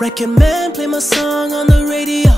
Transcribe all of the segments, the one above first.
Record man, play my song on the radio.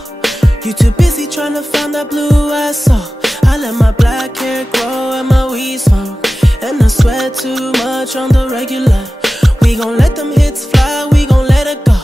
You too busy trying to find that blue I saw. I let my black hair grow and my weed smoke. And I sweat too much on the regular. We gon' let them hits fly, we gon' let it go.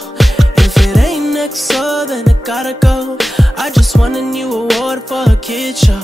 If it ain't next, so then it gotta go. I just won a new award for a kid show.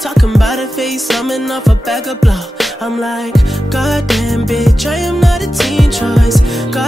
Talking about a face, coming off a bag of blow. I'm like, goddamn bitch, I am not a teen choice. Goddamn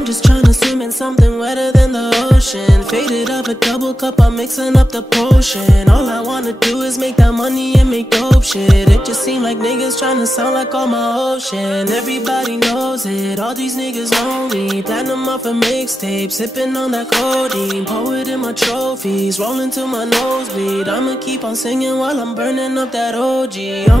just tryna swim in something wetter than the ocean. Faded up a double cup, I'm mixing up the potion. All I wanna do is make that money and make dope shit. It just seem like niggas tryna sound like all my ocean. Everybody knows it, all these niggas me. Platinum off a mixtape, sipping on that codeine. Pour it in my trophies, rolling to my nosebleed. I'ma keep on singing while I'm burning up that OG. All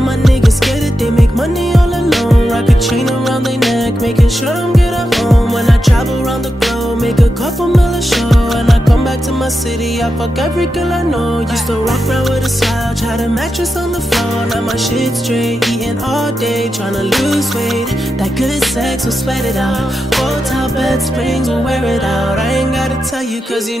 my niggas get it, they make money all alone. Rock a chain around their neck, making sure I'm good at home. When I travel around the globe, make a couple mil a show. And I come back to my city, I fuck every girl I know. Used to walk around with a slouch, had a mattress on the floor. Now my shit straight, eating all day, tryna lose weight. That good sex will sweat it out. Hotel bed springs will wear it out. I ain't gotta tell you, cause you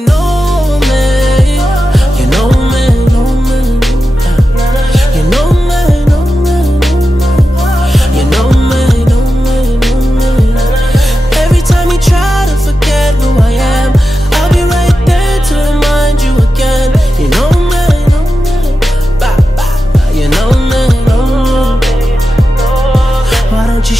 know me. You know me.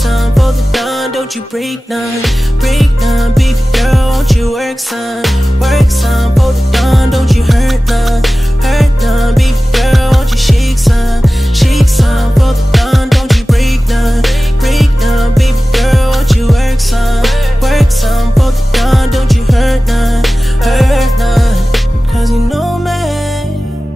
some, fold it down, don't you break none, break none, baby girl, won't you work some, work?